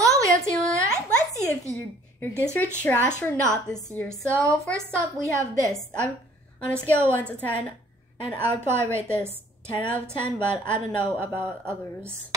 hello, Nancy. Let's see if you your gifts were trash or not this year. So first up, we have this. I'm on a scale of one to ten, and I would probably rate this ten out of ten, but I don't know about others.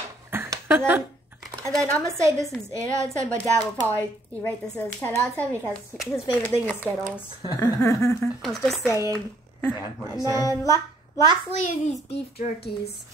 And then, and then I'm gonna say this is eight out of ten, but Dad will probably rate this as ten out of ten because his favorite thing is Skittles. I was just saying. And what do you And say? then la- lastly, these beef jerkies.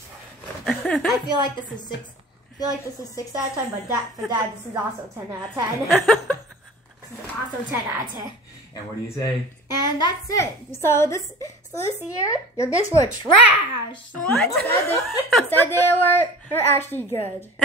I feel like this is six. I feel like this is six out of ten, but dad, for dad, this is also ten out of ten. this is also ten out of ten. And what do you say? And that's it. So this, so this year, your gifts were trash. What? Instead they, instead they were, they're actually good.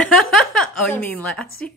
oh, you mean last year?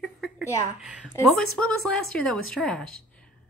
Yeah. What was what was last year that was trash?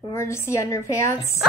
emergency underpants?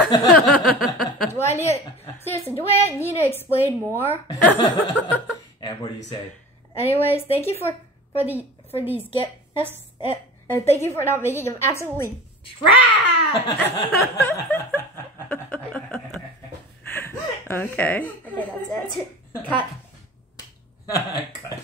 do I need seriously? Do I need to explain more? And what do you say? Anyways, thank you for for the for these gifts, uh, and thank you for not making them absolutely trash. Okay. okay, that's it. Cut. Cut.